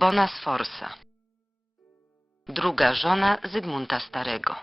Bona Sforza Druga żona Zygmunta Starego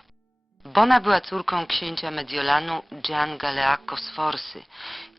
Bona była córką księcia Mediolanu Gian Galeacco Sforsy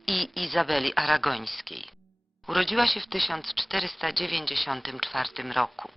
i Izabeli Aragońskiej. Urodziła się w 1494 roku.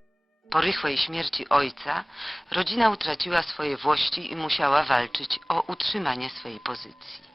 Po rychłej śmierci ojca rodzina utraciła swoje włości i musiała walczyć o utrzymanie swej pozycji.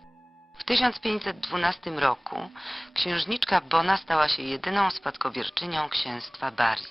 W 1512 roku księżniczka Bona stała się jedyną spadkobierczynią księstwa Bari.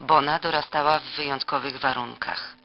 Bona dorastała w wyjątkowych warunkach.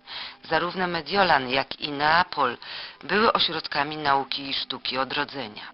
Zarówno Mediolan, jak i Neapol były ośrodkami nauki i sztuki odrodzenia.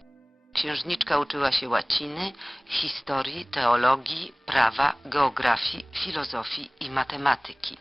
Księżniczka uczyła się łaciny, historii, teologii, prawa, geografii, filozofii i matematyki.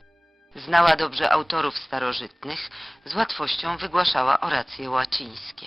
Znała dobrze autorów starożytnych, z łatwością wygłaszała oracje łacińskie.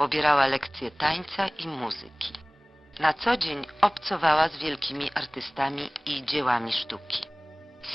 Pobierała lekcje tańca i muzyki. Na co dzień obcowała z wielkimi artystami i dziełami sztuki.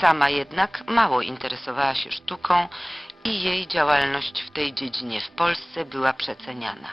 Sama jednak mało interesowała się sztuką i jej działalność w tej dziedzinie w Polsce była przeceniana.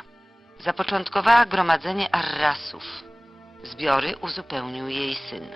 Zapoczątkowała gromadzenie arrasów. Zbiory uzupełnił jej syn.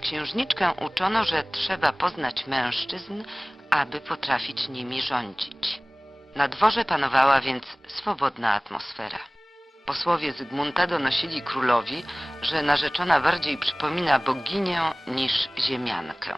Księżniczkę uczono, że trzeba poznać mężczyzn, aby potrafić nimi rządzić. Na dworze panowała więc swobodna atmosfera. Posłowie Zygmunta donosili królowi, że narzeczona bardziej przypomina boginię niż ziemiankę.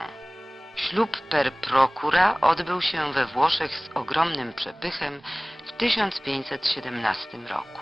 Ślub per procura odbył się we Włoszech z ogromnym przepychem w 1517 roku.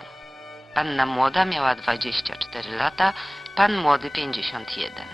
Panna młoda miała 24 lata, pan młody 51.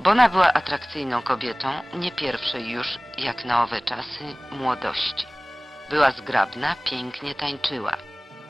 Bona była atrakcyjną kobietą, nie pierwszej już, jak na owe czasy, młodości. Była zgrabna, pięknie tańczyła.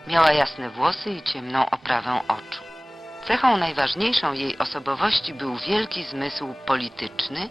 Miała jasne włosy i ciemną oprawę oczu. Cechą najważniejszą jej osobowości był wielki zmysł polityczny,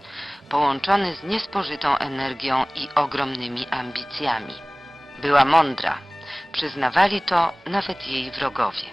połączony z niespożytą energią i ogromnymi ambicjami. Była mądra, przyznawali to nawet jej wrogowie.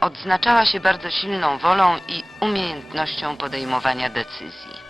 Odznaczała się bardzo silną wolą i umiejętnością podejmowania decyzji.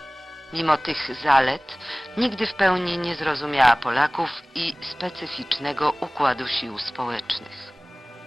Mimo tych zalet nigdy w pełni nie zrozumiała Polaków i specyficznego układu sił społecznych.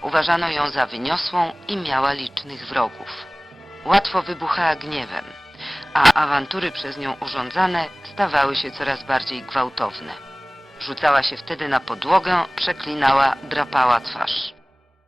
Uważano ją za wyniosłą i miała licznych wrogów. Łatwo wybuchała gniewem, a awantury przez nią urządzane stawały się coraz bardziej gwałtowne. Rzucała się wtedy na podłogę, przeklinała, drapała twarz.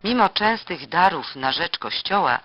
Mimo częstych darów na rzecz kościoła,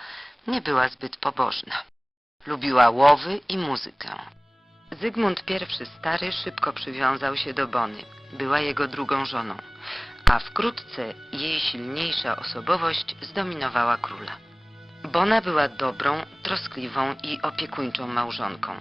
nie była zbyt pobożna. Lubiła łowy i muzykę. Zygmunt I Stary szybko przywiązał się do Bony. Była jego drugą żoną, a wkrótce jej silniejsza osobowość zdominowała króla. Bona była dobrą, troskliwą i opiekuńczą małżonką.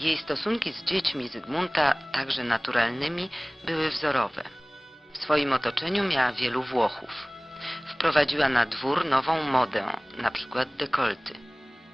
Jej stosunki z dziećmi Zygmunta, także naturalnymi, były wzorowe. W swoim otoczeniu miała wielu Włochów. Wprowadziła na dwór nową modę, na przykład dekolty.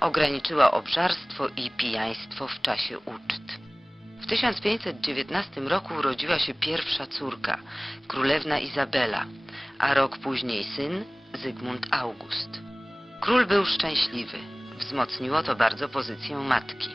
Ograniczyła obżarstwo i pijaństwo w czasie uczt. W 1519 roku urodziła się pierwsza córka, królewna Izabela, a rok później syn, Zygmunt August. Król był szczęśliwy. Wzmocniło to bardzo pozycję matki.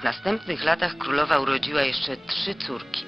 W następnych latach królowa urodziła jeszcze trzy córki.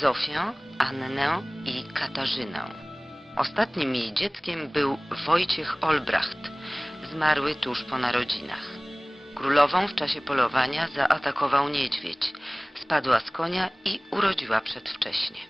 Zofię, Annę i Katarzynę. Ostatnim jej dzieckiem był Wojciech Olbracht, zmarły tuż po narodzinach. Królową w czasie polowania zaatakował niedźwiedź, spadła z konia i urodziła przedwcześnie.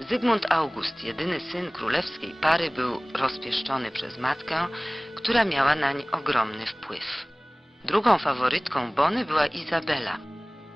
Zygmunt August, jedyny syn królewskiej pary, był rozpieszczony przez matkę, która miała nań ogromny wpływ. Drugą faworytką Bony była Izabela.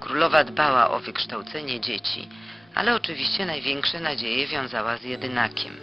Królowa dbała o wykształcenie dzieci, ale oczywiście największe nadzieje wiązała z jedynakiem.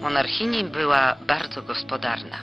Monarchini była bardzo gospodarna.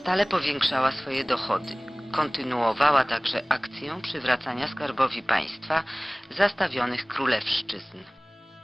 Stale powiększała swoje dochody. Kontynuowała także akcję przywracania skarbowi państwa zastawionych królewszczyzn.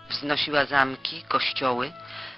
Wznosiła zamki, kościoły,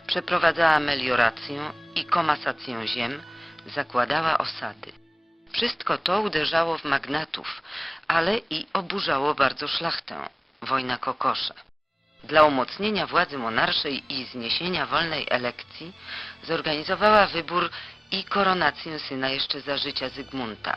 przeprowadzała meliorację i komasację ziem, zakładała osady. Wszystko to uderzało w magnatów, ale i oburzało bardzo szlachtę, wojna kokosza. Dla umocnienia władzy monarszej i zniesienia wolnej elekcji zorganizowała wybór i koronację syna jeszcze za życia Zygmunta,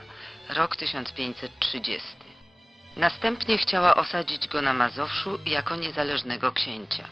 rok 1530. Następnie chciała osadzić go na Mazowszu jako niezależnego księcia.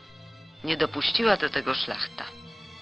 Nie dopuściła do tego szlachta.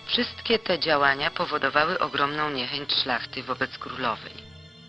Wszystkie te działania powodowały ogromną niechęć szlachty wobec królowej.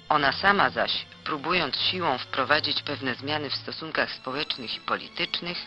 Ona sama zaś, próbując siłą wprowadzić pewne zmiany w stosunkach społecznych i politycznych,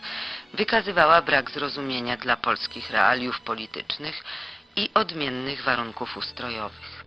wykazywała brak zrozumienia dla polskich realiów politycznych i odmiennych warunków ustrojowych.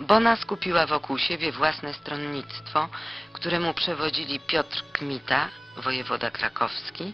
Bona skupiła wokół siebie własne stronnictwo, któremu przewodzili Piotr Kmita, wojewoda krakowski,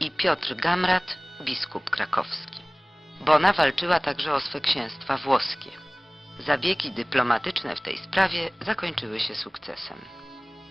i Piotr Gamrat, biskup krakowski. Bona walczyła także o swe księstwa włoskie. Zabiegi dyplomatyczne w tej sprawie zakończyły się sukcesem.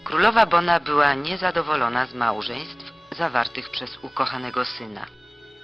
Królowa Bona była niezadowolona z małżeństw zawartych przez ukochanego syna.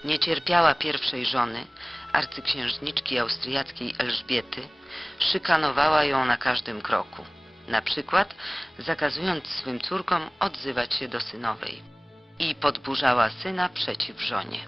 Nie cierpiała pierwszej żony, arcyksiężniczki austriackiej Elżbiety, szykanowała ją na każdym kroku. Na przykład zakazując swym córkom odzywać się do synowej i podburzała syna przeciw żonie.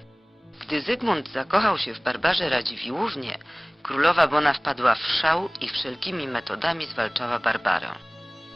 Gdy Zygmunt zakochał się w Barbarze Radziwiłłównie, królowa Bona wpadła w szał i wszelkimi metodami zwalczała Barbarę.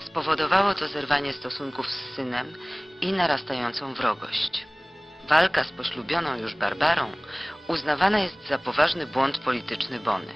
Spowodowało to zerwanie stosunków z synem i narastającą wrogość. Walka z poślubioną już Barbarą uznawana jest za poważny błąd polityczny Bony.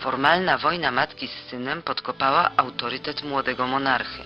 Formalna wojna matki z synem podkopała autorytet młodego monarchy.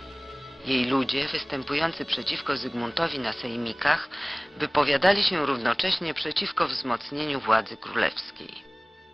Jej ludzie, występujący przeciwko Zygmuntowi na sejmikach, wypowiadali się równocześnie przeciwko wzmocnieniu władzy królewskiej.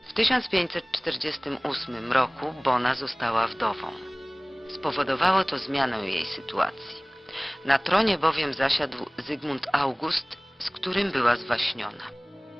W 1548 roku Bona została wdową. Spowodowało to zmianę jej sytuacji. Na tronie bowiem zasiadł Zygmunt August, z którym była zwaśniona.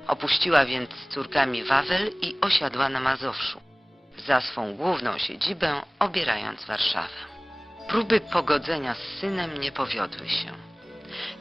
Opuściła więc z córkami Wawel i osiadła na Mazowszu, za swą główną siedzibę obierając Warszawę. Próby pogodzenia z synem nie powiodły się.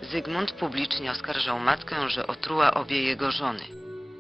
Zygmunt publicznie oskarżał matkę, że otruła obie jego żony.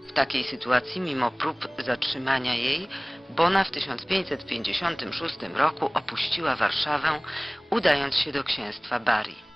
W takiej sytuacji, mimo prób zatrzymania jej, Bona w 1556 roku opuściła Warszawę, udając się do księstwa Bari.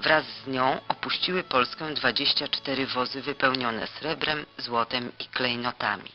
Wraz z nią opuściły Polskę 24 wozy wypełnione srebrem, złotem i klejnotami.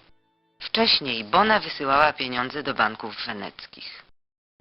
Wcześniej Bona wysyłała pieniądze do banków weneckich.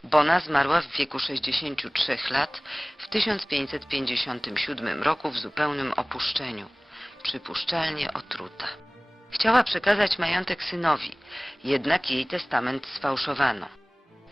Bona zmarła w wieku 63 lat w 1557 roku w zupełnym opuszczeniu, przypuszczalnie otruta. Chciała przekazać majątek synowi, jednak jej testament sfałszowano.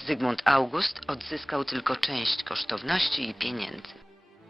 Zygmunt August odzyskał tylko część kosztowności i pieniędzy.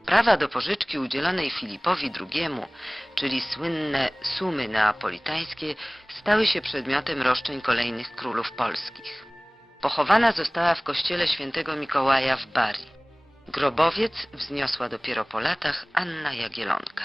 Prawa do pożyczki udzielonej Filipowi II, czyli słynne sumy neapolitańskie, stały się przedmiotem roszczeń kolejnych królów polskich. Pochowana została w kościele świętego Mikołaja w Bari. Grobowiec wzniosła dopiero po latach Anna Jagielonka.